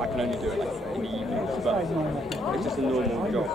I can only do it like in the evenings, but it's just a normal job.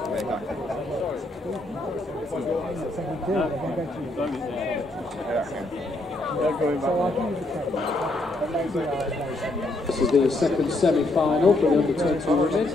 This is the second semi-final for the under 20 women.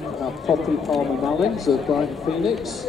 We have Poppy Palmer Mallings of Brighton Phoenix,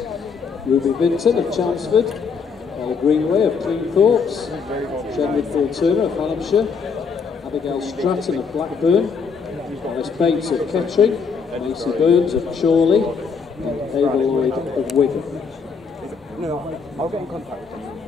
Ruby Vinton of Chelmsford, Ella Greenway of Cleethorpes, Jen Whitfield Turner of Hallamshire, Abigail Stratton of Blackburn, Alice Bates of Kettering, Macy Burns of Chorley, and Ava Lloyd of Wigan. No, I'll get in contact with you.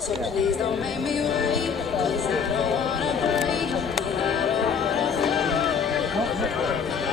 So please don't make me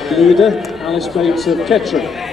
break. Leader, Alice Bates of Kettering.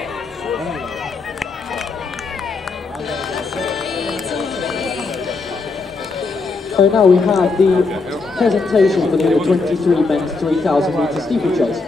So now we have the presentation for the under 23 men's 3000 metre steeplechase.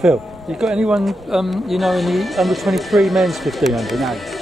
Phil, you got anyone um, you know in the under 23 men's 1500? No.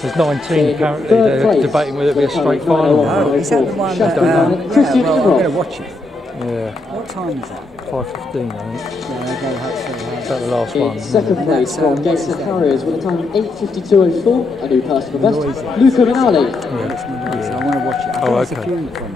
There's 19 apparently. They're place debating whether it'll be a straight final. Nolan. Is that the one that, Sheffield um, United. Christian yeah, well, I'm going to watch it. Yeah, What time is that? 5:15 I think. Yeah, okay, hopefully. Is that the last one? In second place from uh, Gateshead Harriers with a time of 8.52.04, a new personal best, Noisy. Luca Minali. So I want to watch it. I Oh, think it's a okay. film from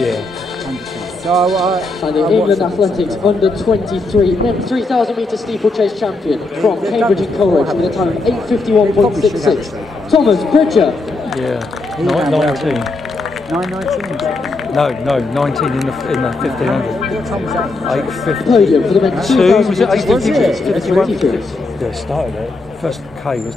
Yeah. So uh, I, And the I England watched it. Athletics under 23 men's 3000 metre steeplechase champion from they've Cambridge and Coleridge with a time of Probably should have 8.51.66. Thomas Bridger. Yeah. He Ni- ran well, 19. 919. No, no, 19 in the in the 1500. What time was that? 850. Podium for the men's Two, 2000 was it metres 851? steeplechase. 53 figures. Yeah, it started it. First K was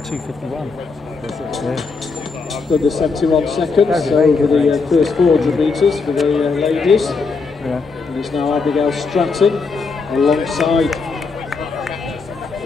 251. Yeah. Under 71 seconds over the uh, first 400 metres for the uh, ladies. Yeah. And it's now Abigail Stratton alongside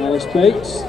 Alice Bates.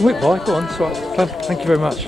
Whip by, go on. It's right. Thank- you very much.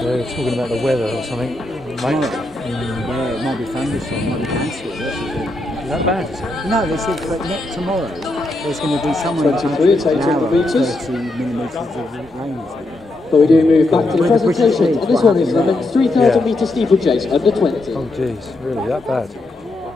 They're talking about the weather or something, mate. Yeah, it might be thunderstorm, it might be cancelled. That's the thing. Is that bad? No, they said for next tomorrow there's going to be somewhere 23, an 800 hour, 30 millimetres of rain. But we do move back to the Where's the British presentation. And this one is the men's 3000 Yeah. metre steeplechase under 20. Oh, jeez, really, that bad?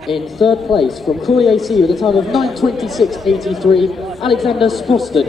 In third place from Crawley AC with a time of 9.26.83, Alexander Spuston.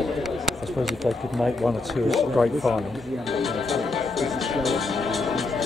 I suppose if they could make one or two it's a straight final.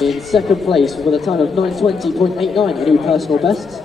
In second place with a time of 9.20.89, a new personal best.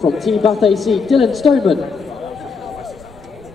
From Team Bath AC, Dylan Stoneman.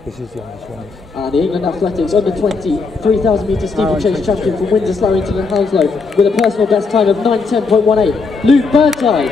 This is the honest one. And the England Athletics under 20 3000 metre steeplechase champion from Windsor, Slough, Eton and Hounslow with a personal best time of 9.10.18, Luke Burnside.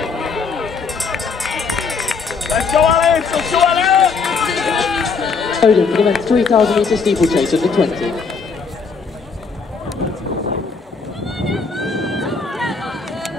Let's go, Alice! Let's go, Alice! Podium for the men's 3000 metre steeplechase under 20.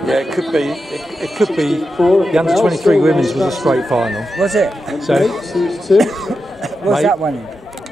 Yeah, it could be. It, it could be. The under 23 women's was a straight final. Was it? So Bates, two. Was Mate. that one in?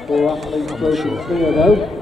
Four athletes broken clear though.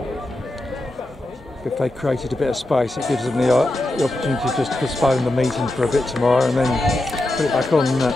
if they created a bit of space, it gives them the, uh, the opportunity to just postpone the meeting for a bit tomorrow and then put it back on. Uh,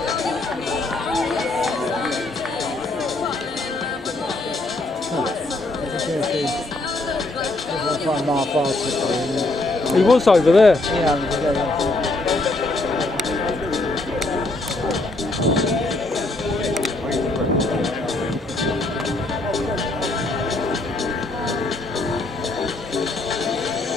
Quite Mark Bartlett. he was over there. Yeah,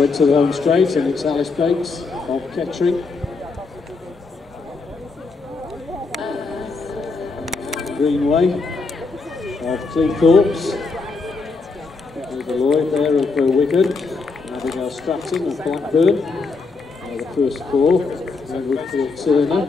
Went to the home straight and it's Alice Bates of Kettering. Greenway of Cleethorpes. The Lloyd there of uh, Wigan. Abigail Stratton of Blackburn. Uh, the first four. Edward Turner.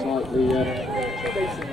Slightly uh,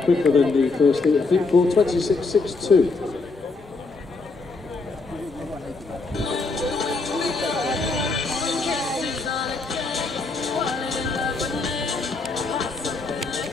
quicker than the first eight, I think, 4.26.62.